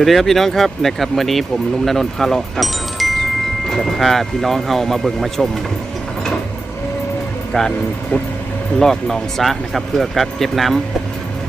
วัสดีครับพี่น้องครับนะครับวันนี้ผมนุ่มนนท์พาเลาะครับจะพาพี่น้องเฮามาเบิ่งมาชม การพุดลอกหนองสะนะครับ เพื่อกักเก็บน้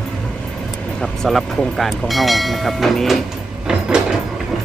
ำนะครับสำหรับโครงการของเฮานะครับวันนี้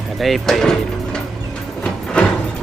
ก็ได้ไป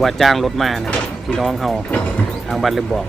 ว่าจ้างรถมานะครับพี่น้องเฮาทางบ้านลืมบอก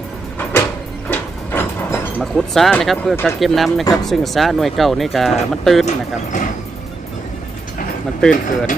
มาขุดสระนะครับ เพื่อกักเก็บน้ำนะครับ ซึ่งสระหน่วยเก่านี่ก็มันตื้นนะครับ มันตื่นเขิน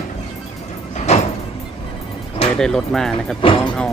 เลยได้รถมานะครับน้องเฮา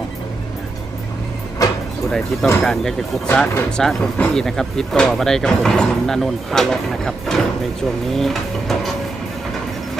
ผู้ใดที่ต้องการอยากจะขุดสระถมสระถมที่นะครับติดต่อมาได้กับผมนานนท์พาเลาะนะครับ ในช่วงนี้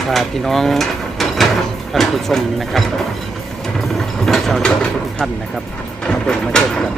พาพี่น้องท่านผู้ชมนะครับชาวโลกทุกท่านนะครับมาเบิ่งมาชมกัน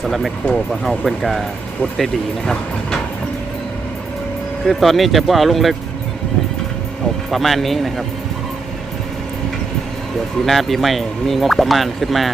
สลามแมโครของเฮาเพิ่นกาขุดได้ดีนะครับ คือตอนนี้จะบ่เอาลงเลึก เอาประมาณนี้นะครับ เดี๋ยวปีหน้าปีใหม่มีงบประมาณขึ้นมา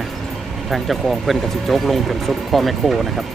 ทางเจ้าของเพิ่อนกับสิโจกลงจนสุดข้อแมคโครนะครับ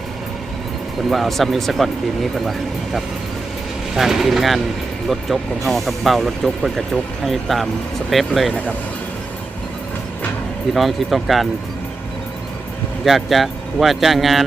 เพิ่นว่าเอาซัมนี้ซะก่อนปีนี้เพิ่นว่าครับ ทางทีมงานรถจกของเฮาครับเบารถจกเพิ่อนกระจกให้ตามสเต็ปเลยนะครับพี่น้องที่ต้องการ อยากจะว่าจ้างงาน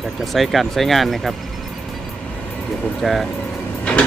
อยากจะใช้การใช้งานนะครับ เดี๋ยวผมจะ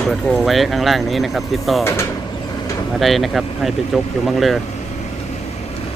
เบอร์โทรไว้ข้างล่างนี้นะครับ ติดต่อมาได้นะครับ ให้ไปจกอยู่มังเลอ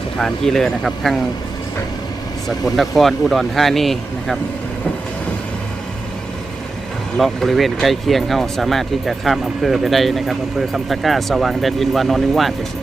สถานที่เลยนะครับ ทั้งสกลนครอุดรธานีนะครับเลาะบริเวณใกล้เคียงเขาสามารถที่จะข้ามอำเภอไปได้นะครับอำเภอคำตะก้าสว่างแดนดินวานอนิวาสจังซี้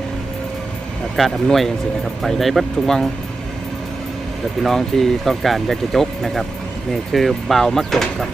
อากาศอำนวยอย่างสินะครับ ไปได้บัดทุกวังเดี๋ยวพี่น้องที่ต้องการอยากจะจกนะครับ นี่คือเบามักจกครับ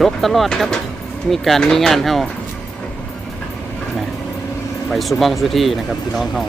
จกตลอดครับ มีการมีงานเฮานะไปสุมองสุที่นะครับพี่น้องเฮา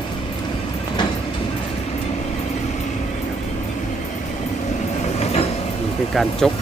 นี่คือการจก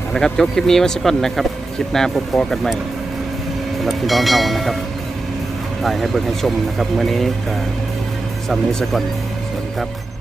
เอาละครับจบคลิปนี้ไว้สักก่อนนะครับ คลิปหน้าพบพอกันใหม่สำหรับพี่น้องเฮานะครับถ่ายให้เบิ่งให้ชมนะครับเมื่อนี้ก็สำนี้สักก่อนสวัสดีครับ